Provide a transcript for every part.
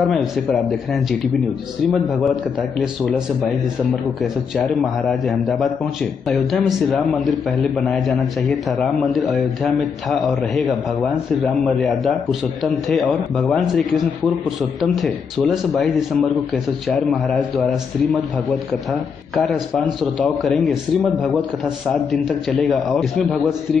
नमस्कार, मैं अभिषेक और आप देख रहे हैं जीटीवी न्यूज़। श्रीमद भगवत कथा के लिए 16 से 22 दिसंबर को केशवचार्य महाराज अहमदाबाद पहुँचे? अयोध्या में श्री राम मंदिर पहले बनाया जाना चाहिए था। राम मंदिर अयोध्या में था और रहेगा। भगवान श्री राम मर्यादा पुरुषोत्तम थे और भगवान श्री कृष्ण पूर्व पुरुषोत्तम थे। 16 से बाईस दिसंबर को केशवचार्य महाराज द्वारा श्रीमद भगवत कथा का रसपान श्रोताओं करेंगे? श्रीमद भगवत कथा सात दिन तक चलेगा और इसमें भगवत श्री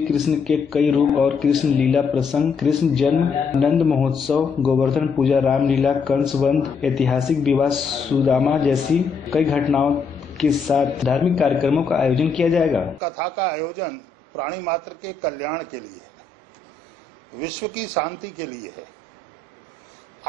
कृष्ण के कई रूप और कृष्ण लीला प्रसंग, कृष्ण जन्म, नंद महोत्सव, गोवर्धन पूजा, रामलीला कंसवंत ऐतिहासिक विवाह सुदामा जैसी कई घटनाओं के साथ धार्मिक कार्यक्रमों का आयोजन किया जाएगा। कथा का आयोजन प्राणी मात्र के कल्याण के लिए है, विश्व की शांति के लिए है।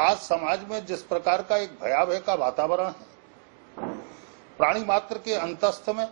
आज समाज में जिस प्रकार का एक भयावह का वातावरण है, प्राणी मात्र के अंतस्थ में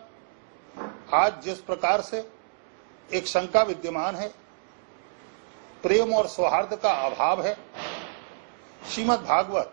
आज जिस प्रकार से एक शंका विद्यमान है, प्रेम और सौहार्द का अभाव है श्रीमद भागवत,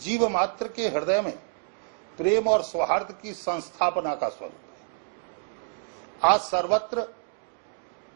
जीव मात्र के हृदय में प्रेम और सौहार्द की संस्थापना का स्वरूप है। आज सर्वत्र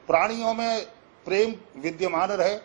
प्राणियों में प्रेम विद्यमान रहे,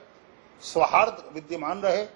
सौहार्द विद्यमान रहे,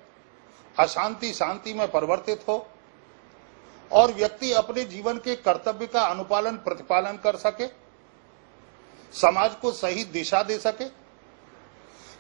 अशांति शांति में परिवर्तित हो, और व्यक्ति अपने जीवन के कर्तव्य का अनुपालन, प्रतिपालन कर सके, समाज को सही दिशा दे सके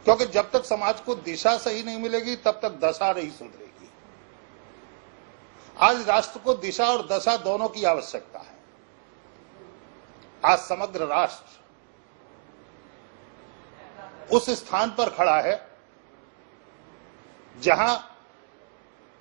क्योंकि जब तक समाज को दिशा सही नहीं मिलेगी, तब तक दशा नहीं सुधरेगी। आज राष्ट्र को दिशा और दशा दोनों की आवश्यकता है। आज समग्र राष्ट्र उस स्थान पर खड़ा है, जहाँ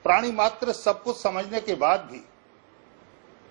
प्राणी मात्र सब कुछ समझने के बाद भी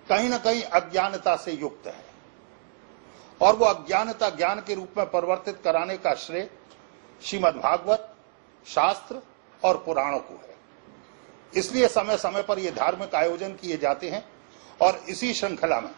कहीं ना कहीं अज्ञानता से युक्त है और वो अज्ञानता ज्ञान के रूप में परिवर्तित कराने का श्रेय श्रीमद भागवत शास्त्र और पुराणों को है। इसलिए समय समय पर ये धार्मिक आयोजन किए जाते हैं और इसी श्रृंखला में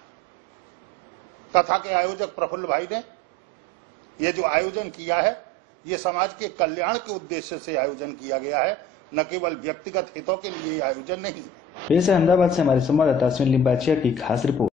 कथा के आयोजक प्रफुल्ल भाई ने ये जो आयोजन किया है, ये समाज के कल्याण के उद्देश्य से आयोजन किया गया है, न केवल व्यक्तिगत हितों के लिए आयोजन नहीं पेश है अहमदाबाद से हमारे संवाददाता अश्विन लिम्बाचिया की खास रिपोर्ट।